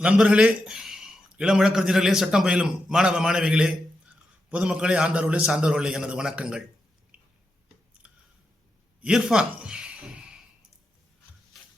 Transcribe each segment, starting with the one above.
நண்பர்களே இளம் வழக்கறிஞர்களே சட்டம் பயிலும் மாணவ மாணவிகளே பொதுமக்களே ஆண்டவர்களே சார்ந்தவர்களே எனது வணக்கங்கள். இர்ஃபான்.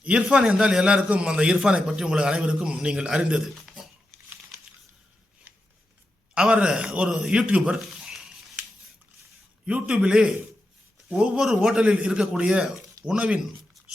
இர்ஃபான் என்றால் எல்லாருக்கும் அந்த இர்ஃபானை பற்றி உங்கள் அனைவருக்கும் நீங்கள் அறிந்தது. அவர் ஒரு யூடியூபர் யூடியூபிலே ஒவ்வொரு ஹோட்டலில் இருக்கக்கூடிய உணவின்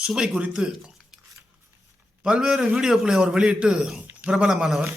சுவை குறித்து பல்வேறு வீடியோக்களை அவர் வெளியிட்டு பிரபலமானவர்.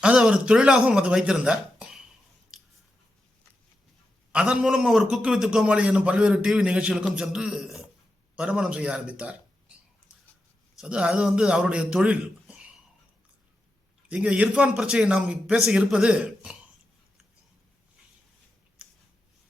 அது அவர் தொழிலாகவும் அது வைத்திருந்தார். அதன் மூலம் அவர் குக்கு வித்து கோமாளி என்னும் பல்வேறு டிவி நிகழ்ச்சிகளுக்கும் சென்று வருமானம் செய்ய ஆரம்பித்தார். அது அது வந்து அவருடைய தொழில். இங்கே இர்ஃபான் பிரச்சனையை நாம் பேச இருப்பது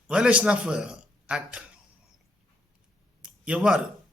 வயலேஷன் ஆஃப் ஆக்ட் எவ்வாறு?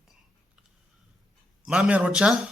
மாமியார் வச்சா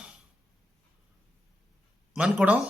மண்குடம்.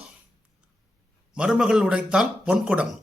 மருமகள் உடைத்தால் பொன்குடம்.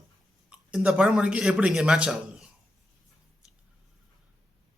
இந்த பழமொழிக்கு எப்படி இங்கே மேட்ச் ஆகுது?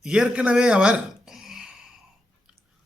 ஏற்கனவே அவர்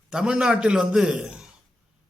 தமிழ்நாட்டில் வந்து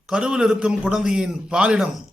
கருவில் இருக்கும் குழந்தையின் பாலிடம்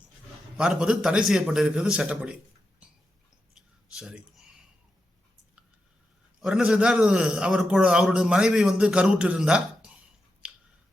பார்ப்பது தடை செய்யப்பட்டிருக்கிறது சட்டப்படி. சரி. அவர் என்ன செய்தார்? அவர் அவருடைய மனைவி வந்து கருவுற்றிருந்தார்.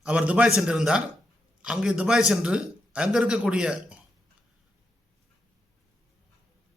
அவர் துபாய் சென்றிருந்தார். அங்கே துபாய் சென்று அங்கே இருக்கக்கூடிய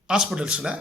ஹாஸ்பிட்டல்ஸில்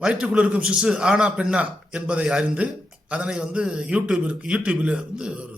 வயிற்றுக்குள் இருக்கும் சிசு ஆனா பெண்ணா என்பதை அறிந்து அதனை வந்து யூடியூபிற்கு யூடியூபில் வந்து ஒரு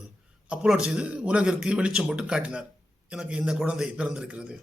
அப்லோட் செய்து உலகிற்கு வெளிச்சம் போட்டு காட்டினார். எனக்கு இந்த குழந்தை பிறந்திருக்கிறது.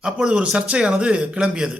அப்பொழுது ஒரு சர்ச்சையானது கிளம்பியது.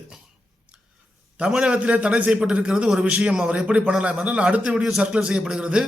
தமிழகத்திலே தடை செய்யப்பட்டிருக்கிறது ஒரு விஷயம். அவர் எப்படி பண்ணலாம் என்றால் அடுத்த வீடியோ சர்க்குலர் செய்யப்படுகிறது.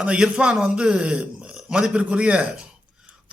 அந்த இர்ஃபான் வந்து மதிப்பிற்குரிய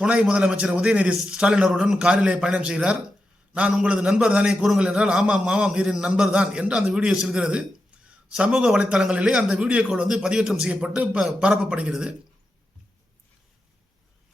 துணை முதலமைச்சர் உதயநிதி ஸ்டாலின் அவருடன் காரிலே பயணம் செய்கிறார். நான் உங்களது நண்பர் தானே கூறுங்கள் என்றால் ஆமாம் மாமாம் நீரின் நண்பர் தான் என்று அந்த வீடியோ செல்கிறது. சமூக வலைத்தளங்களிலே அந்த வீடியோக்கள் வந்து பதிவேற்றம் செய்யப்பட்டு ப பரப்பப்படுகிறது.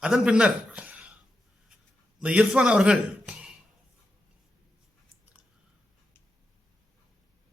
அதன் பின்னர் இந்த இர்ஃபான் அவர்கள்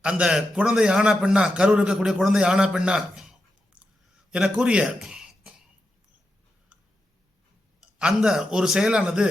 அந்த குழந்தை ஆனா பெண்ணா கரூர் இருக்கக்கூடிய குழந்தை ஆனா பெண்ணா என கூறிய அந்த ஒரு செயலானது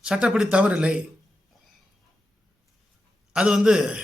சட்டப்படி தவறில்லை. அது வந்து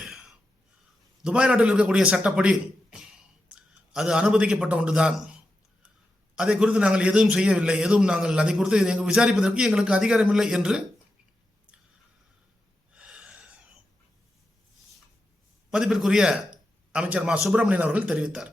துபாய் நாட்டில் இருக்கக்கூடிய சட்டப்படி அது அனுமதிக்கப்பட்ட ஒன்றுதான். அதை குறித்து நாங்கள் எதுவும் செய்யவில்லை. எதுவும் நாங்கள் அதை குறித்து எங்கள் விசாரிப்பதற்கு எங்களுக்கு அதிகாரம் இல்லை என்று மதிப்பிற்குரிய அமைச்சர் மா. சுப்பிரமணியன் அவர்கள் தெரிவித்தார்.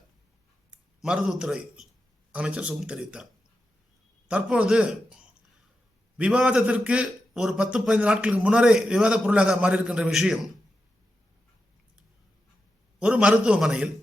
மருத்துவத்துறை அமைச்சர் சும் தெரிவித்தார். தற்பொழுது விவாதத்திற்கு ஒரு பத்து பதினைந்து நாட்களுக்கு முன்னரே விவாத பொருளாக மாறியிருக்கின்ற விஷயம் ஒரு மருத்துவமனையில்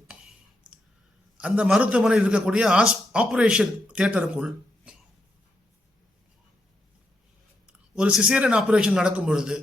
அந்த மருத்துவமனையில் இருக்கக்கூடிய ஆஸ் ஆப்ரேஷன் தியேட்டருக்குள் ஒரு சிசேரியன் ஆப்ரேஷன் நடக்கும் பொழுது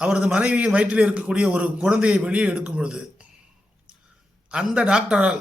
அவரது மனைவியின் வயிற்றில் இருக்கக்கூடிய ஒரு குழந்தையை வெளியே எடுக்கும் பொழுது அந்த டாக்டரால்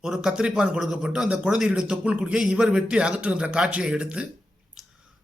ஒரு கத்திரிப்பான் கொடுக்கப்பட்டு அந்த குழந்தையுடைய தொப்புள் குடியை இவர் வெட்டி அகற்றுகின்ற காட்சியை எடுத்து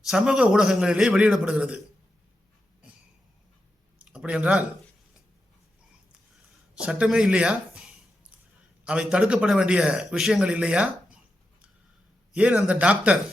சமூக ஊடகங்களிலே வெளியிடப்படுகிறது. அப்படி என்றால் சட்டமே இல்லையா? அவை தடுக்கப்பட வேண்டிய விஷயங்கள் இல்லையா? ஏன் அந்த டாக்டர்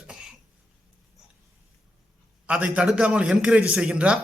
அதை தடுக்காமல் என்கரேஜ் செய்கின்றார்?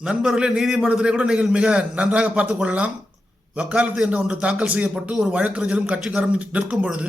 நண்பர்களே நீதிமன்றத்திலே கூட நீங்கள் மிக நன்றாக பார்த்துக்கொள்ளலாம் வக்காலத்து என்ற ஒன்று தாக்கல் செய்யப்பட்டு ஒரு வழக்கறிஞரும் கட்சிக்காரன் நிற்கும் பொழுது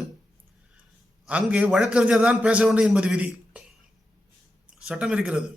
அங்கே வழக்கறிஞர் தான் பேச வேண்டும் என்பது விதி. சட்டம் இருக்கிறது.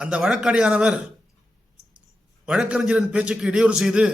அந்த வழக்காடியானவர் வழக்கறிஞரின் பேச்சுக்கு இடையூறு செய்து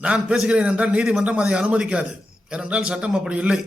நான் பேசுகிறேன் என்றால் நீதிமன்றம் அதை அனுமதிக்காது. ஏனென்றால் சட்டம் அப்படி இல்லை.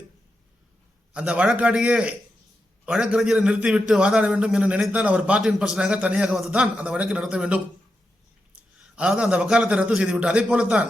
அந்த வழக்காடியே வழக்கறிஞரை நிறுத்திவிட்டு வாதாட வேண்டும் என்று நினைத்தால் அவர் பார்ட்டியின் பர்சனாக தனியாக வந்து தான் அந்த வழக்கு நடத்த வேண்டும். அதாவது அந்த வக்காலத்தை ரத்து செய்துவிட்டு அதே போலத்தான்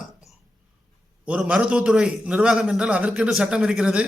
ஒரு மருத்துவத்துறை நிர்வாகம் என்றால் அதற்கென்று சட்டம் இருக்கிறது.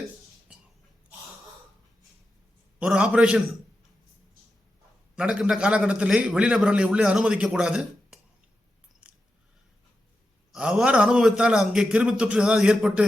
ஒரு ஆபரேஷன் நடக்கின்ற காலகட்டத்திலே வெளிநபர்களை உள்ளே அனுமதிக்கக்கூடாது. அவ்வாறு அனுபவித்தால் அங்கே கிருமி தொற்று ஏதாவது ஏற்பட்டு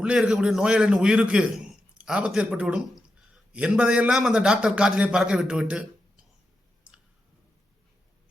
உள்ளே இருக்கக்கூடிய நோயாளியின் உயிருக்கு ஆபத்து ஏற்பட்டுவிடும். என்பதையெல்லாம் அந்த டாக்டர் காற்றிலே பறக்க விட்டுவிட்டு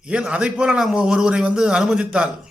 ஏன் அதைப் போல நாம் ஒருவரை வந்து அனுமதித்தால்?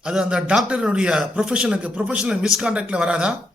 அது அந்த டாக்டரினுடைய ப்ரொஃபஷனுக்கு ப்ரொஃபஷனல் மிஸ்கான்டாக்டில் வராதா?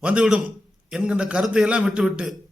வந்துவிடும் என்கின்ற கருத்தையெல்லாம் விட்டுவிட்டு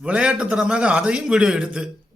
விளையாட்டுத்தனமாக அதையும் வீடியோ எடுத்து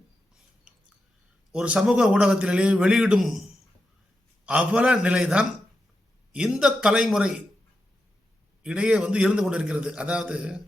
ஒரு சமூக ஊடகத்திலே வெளியிடும் அவல நிலைதான் இந்த தலைமுறை இடையே வந்து இருந்து கொண்டிருக்கிறது. அதாவது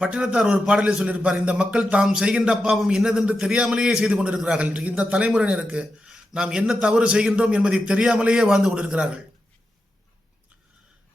பட்டினத்தார் ஒரு பாடலில் சொல்லியிருப்பார் இந்த மக்கள் தாம் செய்கின்ற பாவம் என்னதென்று தெரியாமலேயே செய்து கொண்டிருக்கிறார்கள் என்று. இந்த தலைமுறையினருக்கு நாம் என்ன தவறு செய்கின்றோம் என்பதை தெரியாமலேயே வாழ்ந்து கொண்டிருக்கிறார்கள்.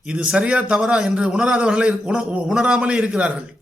இது சரியா தவறா என்று உணராதவர்களை உண- உணராமலே இருக்கிறார்கள்.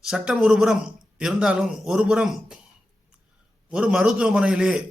சட்டம் ஒருபுறம் இருந்தாலும் ஒருபுறம் ஒரு மருத்துவமனையிலே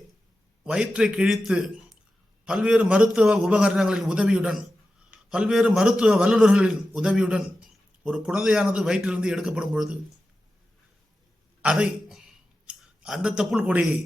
வயிற்றை கிழித்து பல்வேறு மருத்துவ உபகரணங்களின் உதவியுடன் பல்வேறு மருத்துவ வல்லுநர்களின் உதவியுடன் ஒரு குழந்தையானது வயிற்றிலிருந்து எடுக்கப்படும் பொழுது அதை அந்த தப்புள் கொடியை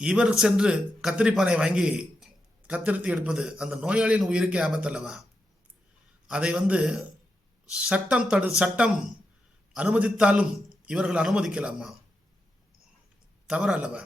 இவர் சென்று கத்திரிப்பானை வாங்கி கத்திரித்து எடுப்பது அந்த நோயாளியின் உயிருக்கே ஆபத்தல்லவா? அதை வந்து சட்டம் தடு சட்டம் அனுமதித்தாலும் இவர்கள் அனுமதிக்கலாமா? தவறு அல்லவா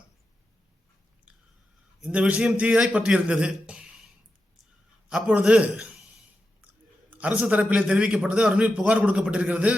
இந்த விஷயம் தீயாய் பற்றியிருந்தது. அப்பொழுது அரசு தரப்பிலே தெரிவிக்கப்பட்டது அவர் மீது புகார் கொடுக்கப்பட்டிருக்கிறது.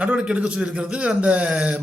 நடவடிக்கை எடுக்க சொல்லியிருக்கிறது. அந்த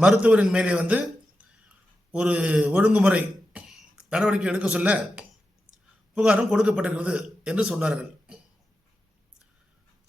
மருத்துவரின் மேலே வந்து ஒரு ஒழுங்குமுறை நடவடிக்கை எடுக்க சொல்ல புகாரும் கொடுக்கப்பட்டிருக்கிறது என்று சொன்னார்கள்.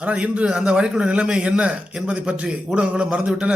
ஆனால் இன்று அந்த வழக்கினுடைய நிலைமை என்ன என்பதை பற்றி ஊடகங்களும் மறந்துவிட்டன.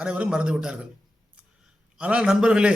அனைவரும் மறந்துவிட்டார்கள். ஆனால் நண்பர்களே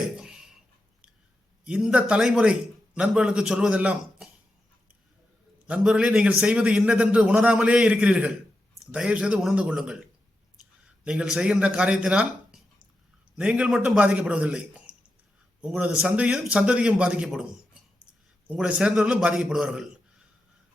இந்த தலைமுறை நண்பர்களுக்கு சொல்வதெல்லாம் நண்பர்களே நீங்கள் செய்வது இன்னதென்று உணராமலே இருக்கிறீர்கள். தயவு செய்து உணர்ந்து கொள்ளுங்கள். நீங்கள் செய்கின்ற காரியத்தினால் நீங்கள் மட்டும் பாதிக்கப்படுவதில்லை. உங்களது சந்தையும் சந்ததியும் பாதிக்கப்படும். உங்களை சேர்ந்தவர்களும் பாதிக்கப்படுவார்கள்.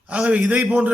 ஆகவே இதை போன்ற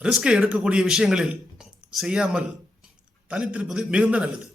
ரிஸ்கை எடுக்கக்கூடிய விஷயங்களில் செய்யாமல் தனித்திருப்பது மிகுந்த நல்லது.